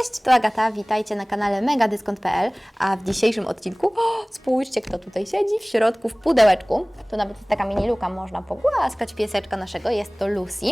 Cześć, to Agata, witajcie na kanale megadyskont.pl, a w dzisiejszym odcinku, o, spójrzcie kto tutaj siedzi, w środku w pudełeczku, tu nawet jest taka mini luka, można pogłaskać pieseczka naszego, jest to Lucy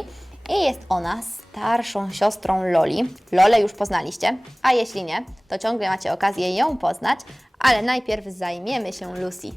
i jest ona starszą siostrą Loli. Lolę już poznaliście, a jeśli nie, to ciągle macie okazję ją poznać, ale najpierw zajmiemy się Lucy.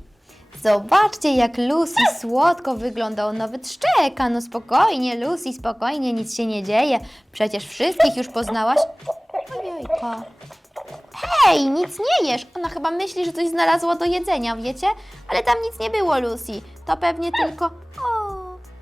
Zobaczcie, jak Lucy słodko wygląda. On nawet szczeka. No spokojnie, Lucy, spokojnie, nic się nie dzieje. Przecież wszystkich już poznałaś. Ojejka. Hej, nic nie jesz. Ona chyba myśli, że coś znalazła do jedzenia, wiecie? Ale tam nic nie było, Lucy. To pewnie tylko... O,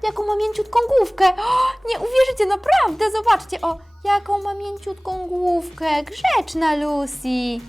jaką ma mięciutką główkę. O, nie uwierzycie, naprawdę, zobaczcie. O, jaką ma mięciutką główkę. Grzeczna Lucy.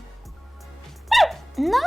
No,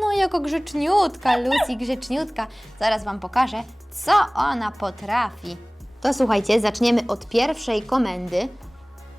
no, jako grzeczniutka, Lucy, grzeczniutka. Zaraz Wam pokażę, co ona potrafi. To słuchajcie, zaczniemy od pierwszej komendy.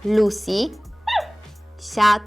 Lucy, siad.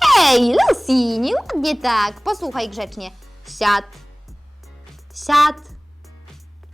Hej, Lucy, nieładnie tak. Posłuchaj grzecznie. Siad, siad.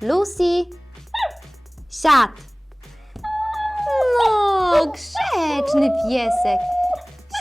Lucy, siad. No, grzeczny piesek.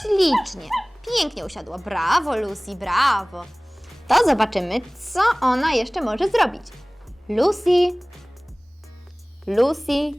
Ślicznie. Pięknie usiadła. Brawo, Lucy, brawo. To zobaczymy, co ona jeszcze może zrobić. Lucy. Lucy.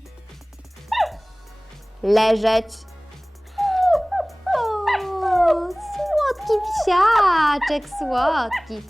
Leżeć. O, słodki psiaczek, słodki.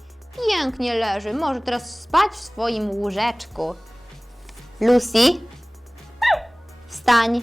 Pięknie leży. Może teraz spać w swoim łóżeczku. Lucy. Wstań.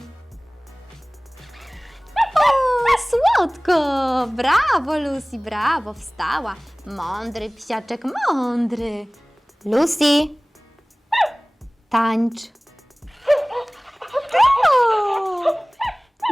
Słodko! Brawo, Lucy, brawo, wstała. Mądry psiaczek, mądry. Lucy, tańcz.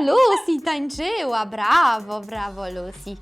Lucy tańczyła, brawo, brawo, Lucy.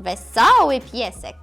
Wesoły piesek.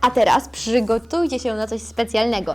A teraz przygotujcie się na coś specjalnego.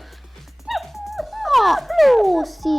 O, Lucy!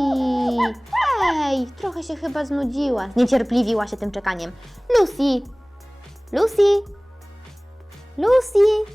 Hej, trochę się chyba znudziła. Zniecierpliwiła się tym czekaniem. Lucy! Lucy! Lucy!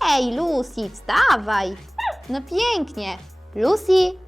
Hej, Lucy, wstawaj! No pięknie. Lucy!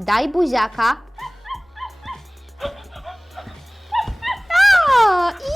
Daj buziaka.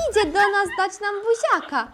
Idzie do nas dać nam buziaka.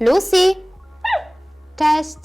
Lucy! Cześć!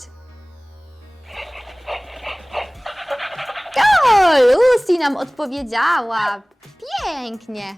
O, Lucy nam odpowiedziała! Pięknie!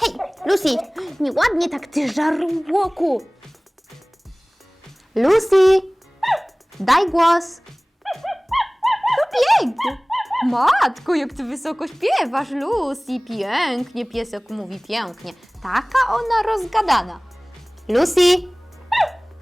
Hej, Lucy! Nieładnie tak, ty żarłoku! Lucy! Daj głos! Pięknie! Matko, jak ty wysoko śpiewasz, Lucy! Pięknie, piesek mówi pięknie. Taka ona rozgadana. Lucy!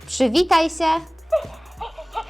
Przywitaj się!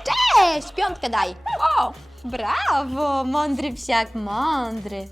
Cześć! Piątkę daj! O! Brawo! Mądry psiak, mądry!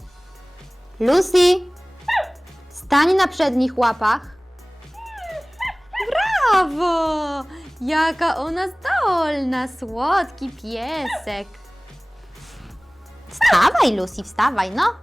Lucy! Stań na przednich łapach. Brawo! Jaka ona zdolna, słodki piesek. Wstawaj, Lucy, wstawaj, no.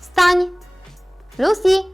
Wstań. Lucy.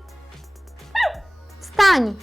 Wstań.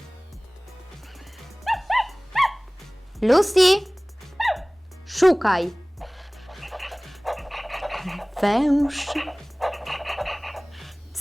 Lucy. Szukaj. Węż.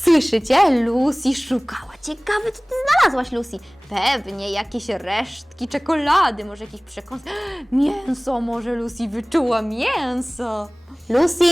Słyszycie? Lucy szukała. Ciekawe, co ty znalazłaś, Lucy. Pewnie jakieś resztki czekolady, może jakiś przekąs. Mięso, może Lucy wyczuła mięso. Lucy,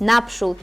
naprzód.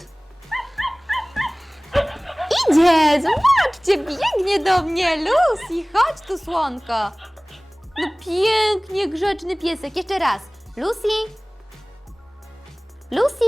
Idzie, zobaczcie, biegnie do mnie. Lucy, chodź tu, słonko. No pięknie, grzeczny piesek. Jeszcze raz. Lucy, Lucy,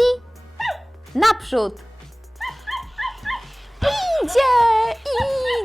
naprzód. Idzie,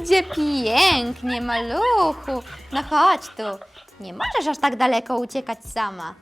idzie pięknie, maluchu. No chodź tu. Nie możesz aż tak daleko uciekać sama.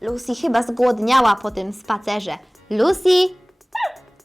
Lucy chyba zgłodniała po tym spacerze. Lucy,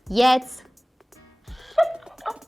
jedz.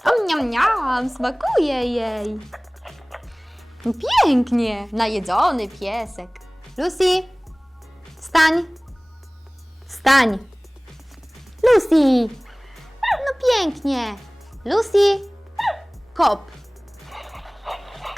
O, niam, niam, smakuje jej. Pięknie, najedzony piesek. Lucy, wstań. Wstań. Lucy, no pięknie. Lucy, Kop.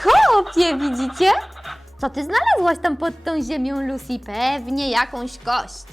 Kopie, widzicie? Co ty znalazłaś tam pod tą ziemią, Lucy? Pewnie jakąś kość.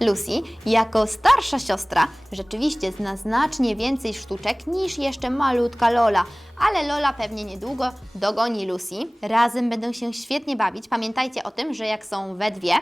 Lucy, jako starsza siostra, rzeczywiście zna znacznie więcej sztuczek niż jeszcze malutka Lola, ale Lola pewnie niedługo dogoni Lucy. Razem będą się świetnie bawić. Pamiętajcie o tym, że jak są we dwie,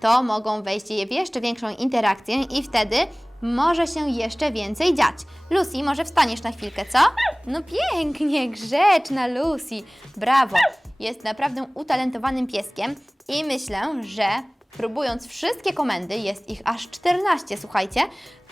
to mogą wejść w jeszcze większą interakcję i wtedy może się jeszcze więcej dziać. Lucy, może wstaniesz na chwilkę, co? No pięknie, grzeczna Lucy. Brawo. Jest naprawdę utalentowanym pieskiem i myślę, że próbując wszystkie komendy, jest ich aż 14, słuchajcie,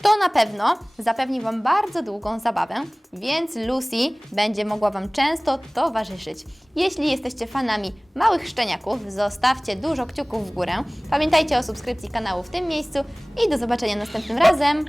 to na pewno zapewni Wam bardzo długą zabawę, więc Lucy będzie mogła Wam często towarzyszyć. Jeśli jesteście fanami małych szczeniaków, zostawcie dużo kciuków w górę. Pamiętajcie o subskrypcji kanału w tym miejscu i do zobaczenia następnym razem.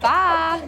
Pa!